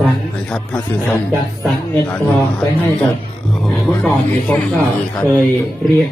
สรรนะครับพระสื่อส้มจัดสรรเงินทองไปให้หมดโอ้โหเมื่อก่อนเนี่ยผมก็ดีครับเคยเรียก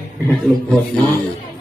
ลุงพลเนาะ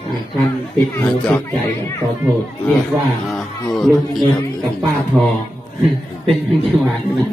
อ่าท่านปิดหูปิดใจกับขอโทษเรียกว่าอ่โอ้ลุงเงินกับป้าทองเป็นจังหวะนะ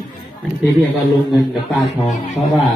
ที่เรียกว่าลุงเงินกับป้าทอง เพราะว่า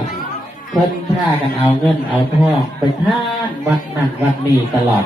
เพิ่นท่ากันเอาเงินเอาทองไปท่านวัดนั่นวัดนี้ตลอด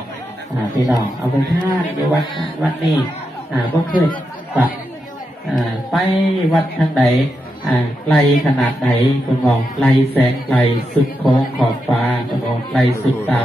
อ่าพี่น้องเอาไปท่านในวัดนั้นวัดนี้อ่าก็เคยกลับอ่า ไปวัดทางไหนอ่าไกลขนาดไหนคุณบอกไกลแสงไกลสุดโค้งขอบฟ้าคุณบอกไกลสุดตา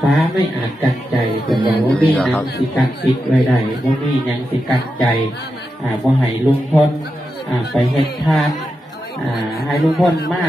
ฟ้าไม่อาจกันใจคุณบอกว่ามีหยังสิกันปิดไว้ได้ว่ามีหยังสิกันใจอ่าว่าให้ลุงพลอ่าไปเฮ็ดทานอ่าให้ลุงพลมา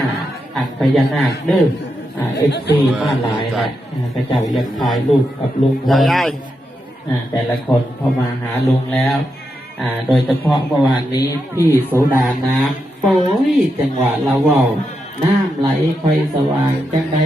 อัดพญานาคเด้ออ่าเอ็กซีมาหลายแหละอ่าพระเจ้าอยากถ่ายรูปกับลุงพยายลยายอ่าแต่ละคนพอมาหาลุงแล้ว อ่าโดยเฉพาะเมื่อวานนี้พี่โสดาน้ำโอ้ยจังหวะเราเว่าน้ำไหลไฟสว่างจังได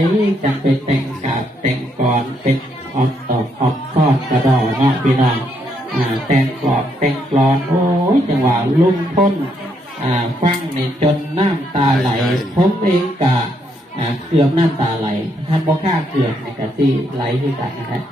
จังไปแต่งกาบแต่งก่อนเป็นออดตอกออดทอดกระดอเนาะพี่น้องอ่าแต่งกรอบแต่งกรอนโอ้ยจังหวะลุงพ้นอ่าฟังนี่จนน้ำตาไหลผมเองกะอ่าเกือบน้ำตาไหลท่านบอกค่าเกือบในกะที่ไหลที่กันนะฮะ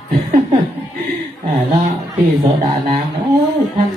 อ่าแล้วพี่โสดาน้ำโอ้ยท่าน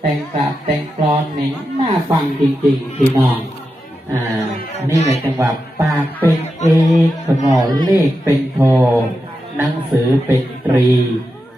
แต่งกาบแต่งกลอนนี่น่าฟังจริง ๆ พี่น้องอ่าอันนี้ในจังหวะปากเป็นเอกขมอเลขเป็นโท หนังสือเป็นตรี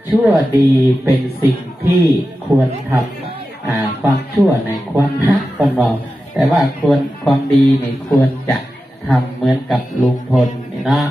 ชั่วดีเป็นสิ่งที่ควรทำอ่าความชั่วในควรนะคนบอแต่ว่าควรความดีนี่ควรจะทำเหมือนกับลุงพลนี่เนาะ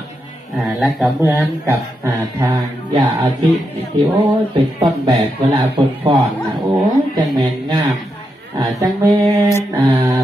และก็เหมือนกับาทางยาอาทิที่โอ้เป็นต้นแบบเวลาคนฟ้อนนะโอ้จังแมนงามอ่าจังแมนอ่า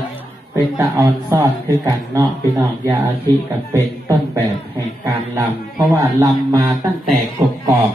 เป็นตะออนซ่อนคือกันเนาะพี่น้องยาอาทิกับเป็นต้นแบบแห่งการลำเพราะว่าลำมาตั้งแต่กบกอก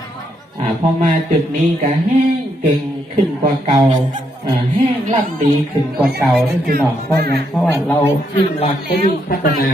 อ่าพอมาจุดนี้ก็แห้งเก่งขึ้นกว่าเก่าแห้งล่ำดีขึ้นกว่าเก่านั่นคือหนองเพราะงั้นเพราะว่าเรายิ่งรักก็ยิ่งพัฒนา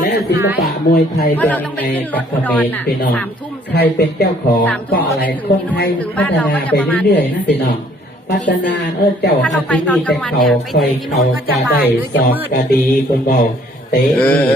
และศิลปะมวยไทยเป็นยังไงกับเขมรพี่น้องใครเป็นเจ้าของก็อะไรคนไทยพัฒนาไปเรื่อยๆนะพี่น้องพัฒนาเออเจ้าอาทิตย์นี้แต่เขาเคยเขาก็ได้สอบก็ดีคนบอกเตะเออเอ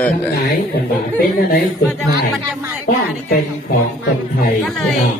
อทั้งไหนคนบอกเป็นอะไรสุดท้าย ต้องเป็นของคนไทยก็เลพี่ยน้อง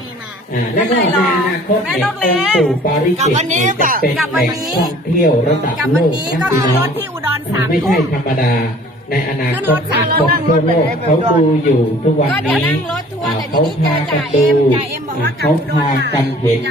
อ่าและก็ในอนาคตเนี่ยองค์ปู่ปาริจิตเนี่ยจะเป็นแหล่งท่องเที่ยวระดับกับโลวันกนี้นะก็พี่คือน้รองถที่อุดรอ่าสามไม่ทุ่ใช่ม ธรรมดา ในอนาคตอาคนทั่วโลกเขาดูอยู่ทุกวันนี้เขาพากันจ่าเอ็ดูเขาพากันเห็น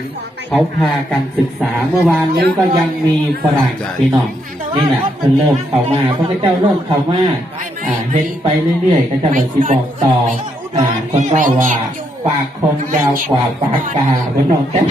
เขาพากันศึกษาเมื่อวานนี้ก็ยังมีฝรั่งพี่น้องนี่แหละเพิ่นเริ่มเข้ามาพระเจ้าเริ่มเข้ามาเห็นไปเรื่อยๆก็จะบอกสิบอกต่ออคนเล่าว่าปากคนยาวกว่าปากกาพี่น้องแต่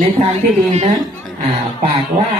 ในทางที่ดีนะ อ่าปากว่า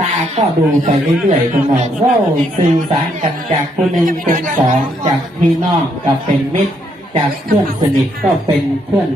ตาก็ดูไปเรื่อยๆคุณบอกว่าสื่อสารกันจากคนหนึ่งเป็นสองจากพี่น้องก็เป็นมิตร จากเพื่อนสนิทก็เป็นเพื่อน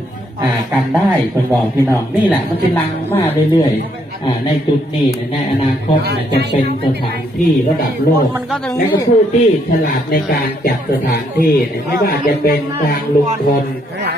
อ่ากันได้คนบอกพี่น้องนี่แหละมันจะลังมากเรื่อยๆอ่าในจุดนี้เนี่ยในอนาคตเนี่ยจะเป็นสถานที่ระดับโลกมันก็ตรงและนี้ก็ผู้ที่ฉลาดในการจัดสถานที่เนี่ยไม่ว่าจะเป็นทางลุงพล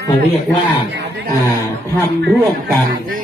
เขาเรียกว่าอ่าทำร่วมกันอ่า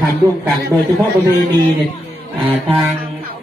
ทำร่วมกัน โดยเฉพาะประเพณีเนี่ยอ่าทาง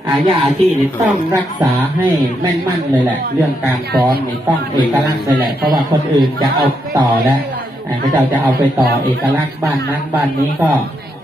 อาญาที่เนี่ยต้องรักษาให้แม่นมั่นเลยแหละ เรื่องการฟ้อนเนี่ยต้องเอกลักษณ์เลยแหละ เพราะว่าคนอื่นจะเอาต่อแล้วอ่าพระเจ้าจะเอาไปต่อเอกลักษณ์บ้านนั้นบ้านนี้ก็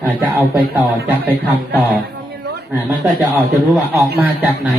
อ่าจะเอาไปต่อจะไปทำต่ออ่ามันก็จะออกจะรู้ว่าออกมาจากไหน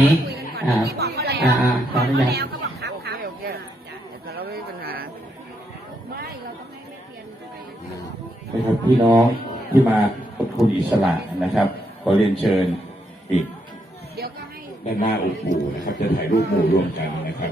อ่าอ่าอ่าขออนุญาตแล้วก็บอกครับครับแต่เราไม่มีปัญหานะครับพี่น้อง ที่มาคุณอิสระนะครับ ขอเรียนเชิญอีกเดี๋ยวก็ให้ด้านหน้าองค์ปู่นะครับ จะถ่ายรูปหมู่ร่วมกันนะครับ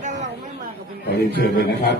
ขอเรียนเชิญเลยนะครับ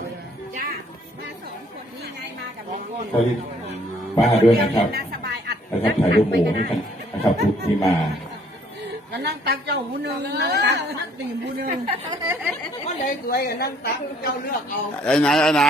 จ้ามาสองคนนี่ไงมากับลุงพลขอเรียนป้าด้วยนะครับน่าสบายอัดนะครับถ่ายรูปหมู่ให้กันนะครับทุกที่มาก็นั่งตักเจ้าผู้หนึ่งนั่งตักนักตีผู้หนึ่งก็เลยสวยก็นั่งตักเจ้าเลือกเอาไอ้ไหนไอ้ไหน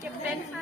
เก็บเป็นค่ะ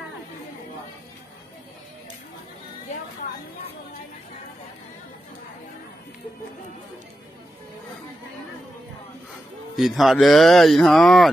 หินทอดเด้อหินทอด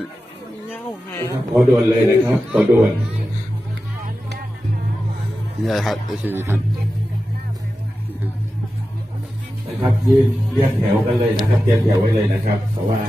เงาหาขอด่วนเลยนะครับขอด่วนยายฮัดไอ้ชีวิตฮัดนะนะครับยืนเรียงแถวกันเลยนะครับเรียงแถวไว้เลยนะครับเพราะว่า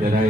จะได้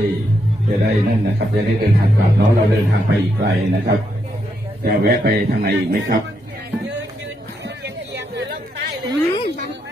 จะได้นั่นนะครับ จะได้เดินทางกลับเนาะเราเดินทางไปอีกไกลนะครับจะแวะไปทางไหนอีกไหมครับหอย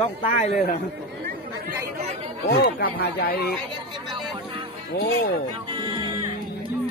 ล่องใต้เลยเหรอโอ้กลับหาดใหญ่อีกโอ้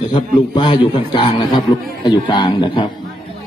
นะครับลุงป้าอยู่กลางๆนะครับลุงป้าอยู่กลางนะครับ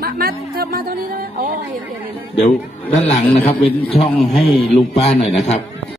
มามาเธอมาตรงนี้ได้ไหมโอ้เห็นเห็นเห็น เดี๋ยวด้านหลังนะครับ เว้นช่องให้ลุงป้าหน่อยนะครับ